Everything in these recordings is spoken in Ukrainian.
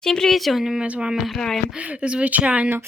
Всім привіт! Сьогодні ми з вами граємо, звичайно,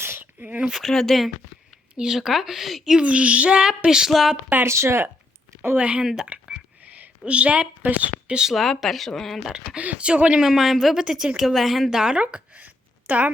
вкради їжака. І вже пішла перша легендарка. Вже пішла перша легендарка. Сьогодні ми маємо вибити тільки легендарок та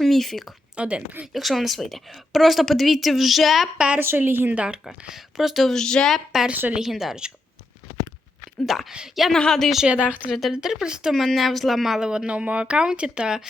міфік один, якщо у нас вийде. Просто подивіться, вже перша легендарка. Просто вже перша легендарочка. Да. Я нагадую, що я дах 333, просто мене взламали в одному аккаунті, та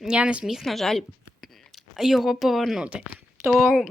я не зміг, на жаль, його повернути. То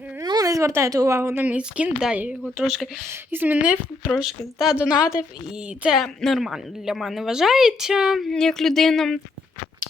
ну, не звертайте увагу на мій скін, да, я його трошки змінив, трошки задонатив, і це нормально для мене вважається як людина.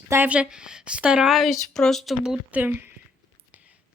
Та я вже стараюсь просто бути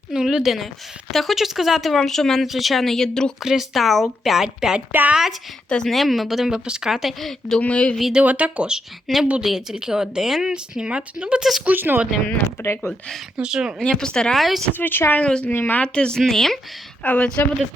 ну, людиною. Та хочу сказати вам, що в мене, звичайно, є друг Кристал 555, та з ним ми будемо випускати, думаю, відео також. Не буду я тільки один знімати. Ну, бо це скучно одним, наприклад. Ну, що я постараюся, звичайно, знімати з ним, але це буде.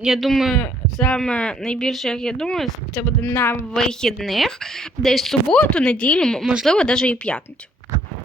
Я думаю, саме найбільше, як я думаю, це буде на вихідних, десь суботу, неділю, можливо, навіть і п'ятницю.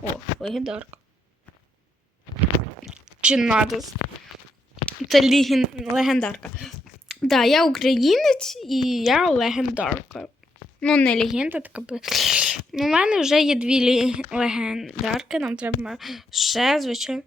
О, легендарка. Чи? Це леген... легендарка. Да, я українець і я легендарка. Ну, не легенда, така би. Ну, у мене вже є дві легендарки. Нам треба ще, звичайно.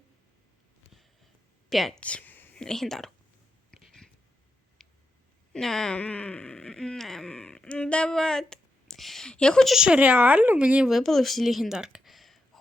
П'ять легендарок. Ем, ем, давайте. Я хочу, щоб реально мені випали всі легендарки.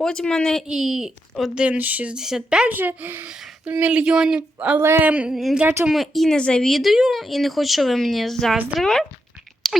Хоч в мене і 1,65 вже мільйонів, але я цьому і не завідую, і не хочу, ви мені заздрили.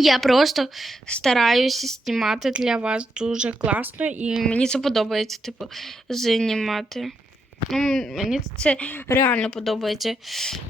Я просто стараюся знімати для вас дуже класно, і мені це подобається, типу, знімати. Ну, мені це реально подобається.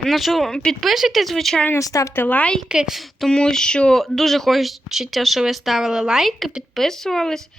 На що підписуйтесь, звичайно, ставте лайки, тому що дуже хочеться, щоб ви ставили лайки, підписувались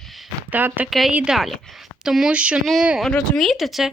та таке і далі. Тому що, ну, розумієте, це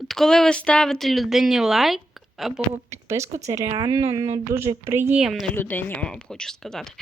от коли ви ставите людині лайк або підписку, це реально ну, дуже приємно людині, я вам хочу сказати.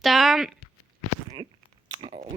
Та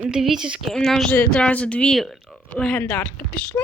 дивіться, у нас вже одразу дві легендарки пішли.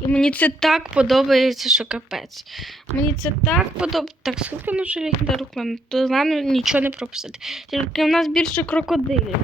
І мені це так подобається, що капець. Мені це так подобається. Так, скільки наша легендарок? Ладно, То головне нічого не пропустити. Тільки у нас більше крокодилів,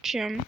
чим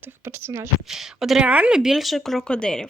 тих персонажів. От реально більше крокодилів.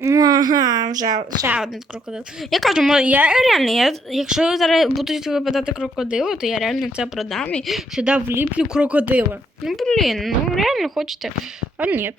Ага, вже ще один крокодил. Я кажу, я реально, я, якщо зараз будуть випадати крокодили, то я реально це продам і сюди вліплю крокодила. Ну блін, ну реально хочете. А ні.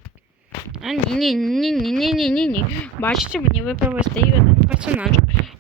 А ні, ні, ні, ні, ні, ні, ні. Бачите, мені випав ось цей персонаж.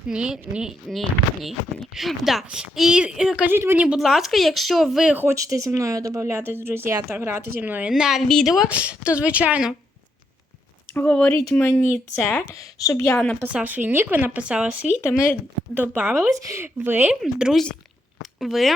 Ні, ні, ні, ні, ні. Да. І кажіть мені, будь ласка, якщо ви хочете зі мною додатись, друзі, та грати зі мною на відео, то звичайно. Говоріть мені це, щоб я написав свій нік, ви написали свій, та ми додавались. Ви, друзі, ви,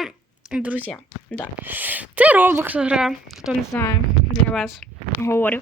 друзі. Да. Це Roblox гра, хто не знає, для вас говорю.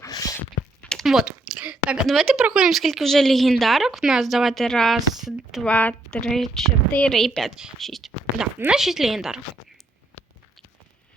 Вот. Так, давайте порахуємо, скільки вже легендарок. У нас давайте раз, два, три, чотири і п'ять. Шість. Да, у нас шість легендарок.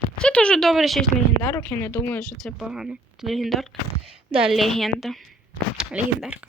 Це дуже добре, шість легендарок. Я не думаю, що це погано. Легендарка. Да, легенда. Легендарка.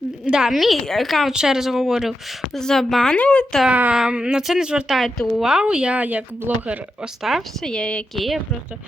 Да, мій аккаунт, ще раз говорю, забанили, та на це не звертайте увагу. Я як блогер остався, я який, я просто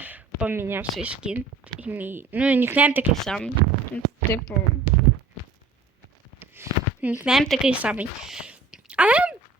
поміняв свій скін і мій. Ну і нікнейм такий самий. Ну, Типу. Нікнейм такий самий. Але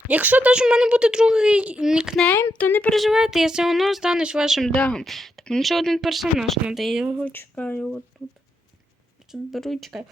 якщо навіть у мене буде другий нікнейм, то не переживайте, я все одно станусь вашим дагом. Так мені ще один персонаж треба, я його чекаю отут. Тут беру і чекаю.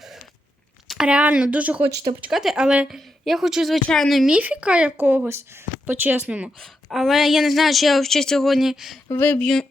Реально дуже хочеться почекати, але я хочу, звичайно, міфіка якогось, по-чесному. Але я не знаю, чи я ще сьогодні виб'ю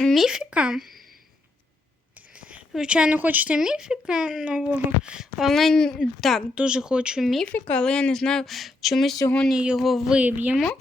міфіка. Звичайно, хочеться міфіка нового. Але так, дуже хочу міфіка, але я не знаю, чи ми сьогодні його виб'ємо.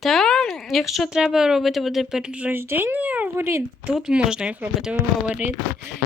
Та якщо треба робити буде перерождення, тут можна їх робити. Ви говорите,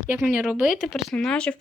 як мені робити, персонажів.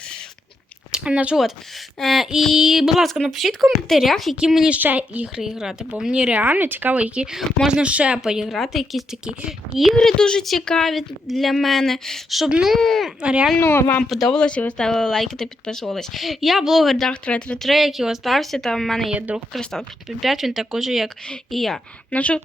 Значить, от. Е, і, будь ласка, напишіть в коментарях, які мені ще ігри грати, бо мені реально цікаво, які можна ще поіграти, якісь такі ігри дуже цікаві для мене. Щоб ну реально вам подобалося, ви ставили лайки та підписувались. Я блогер Дах333, який остався, там в мене є друг Кристал 5, він також як і я. Значить,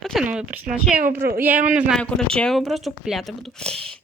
а це новий персонаж. Я його, я його не знаю, коротше, я його просто купляти буду.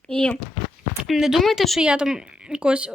І не думайте, що я там якось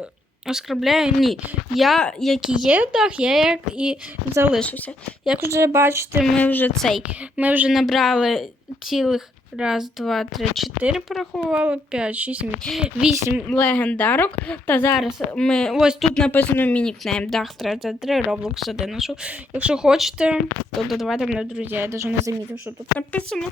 оскорбляю. Ні. Я, як і є в дах, я як і залишуся. Як вже бачите, ми вже цей. Ми вже набрали цілих раз, два, три, чотири порахували, п'ять, шість, сім, вісім легендарок. Та зараз ми. Ось тут написано мій нікнейм. Дах 33, Roblox 1. Якщо, якщо хочете, то додавайте мене друзі. Я навіть не замітив, що тут написано.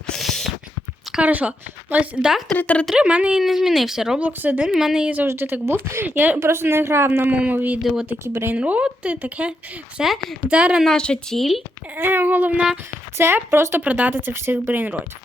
Хорошо. Ось Дах 333 в мене і не змінився. Roblox 1 в мене і завжди так був. Я просто не грав на моєму відео такі брейнроти, таке все. Зараз наша ціль е, головна це просто продати цих всіх брейнротів.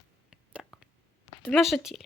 Так. Це наша ціль.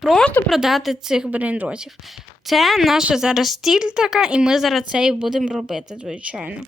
Просто продати цих брейнротів. Це наша зараз ціль така, і ми зараз це і будемо робити, звичайно.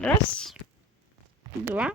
Раз. Два.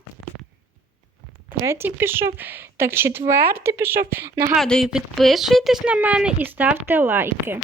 Третій пішов. Так, четвертий пішов. Нагадую, підписуйтесь на мене і ставте лайки.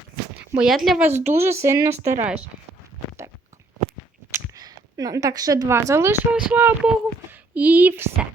Бо я для вас дуже сильно стараюсь. Так. Ну, так, ще два залишилось, слава Богу. І все.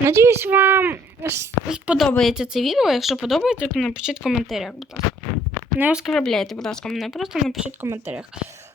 Надіюсь, вам сподобається це відео. Якщо подобається, то напишіть в коментарях, будь ласка. Не оскорбляйте, будь ласка, мене просто напишіть в коментарях.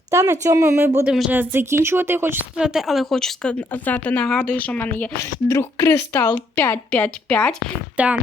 Та на цьому ми будемо вже закінчувати, хочу сказати, але хочу сказати, нагадую, що в мене є друг Кристал 555. Та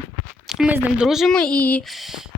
ми з ним дружимо і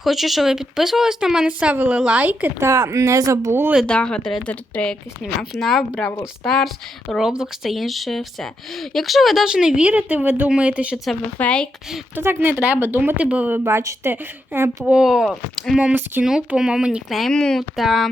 хочу, щоб ви підписувались на мене, ставили лайки та не забули Дага 333, який знімав на Бравл Старс, Roblox та інше все. Якщо ви навіть не вірите, ви думаєте, що це фейк, то так не треба думати, бо ви бачите е, по моєму скіну, по моєму нікнейму та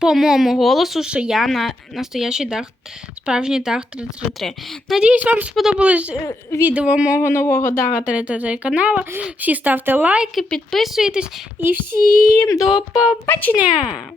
по моєму голосу, що я на настоящий дах, справжній дах 333. Надіюсь, вам сподобалось е, відео мого нового Дага 333 каналу. Всі ставте лайки, підписуйтесь і всім до побачення!